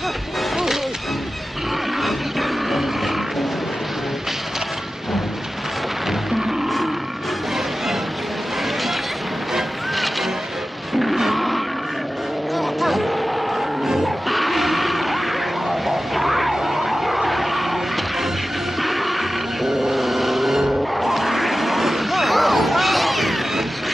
快！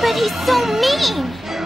But he's so mean!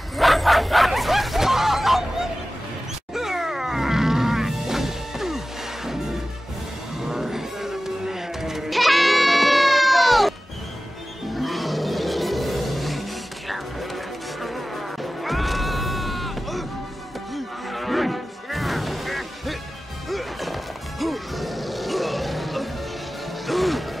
Help!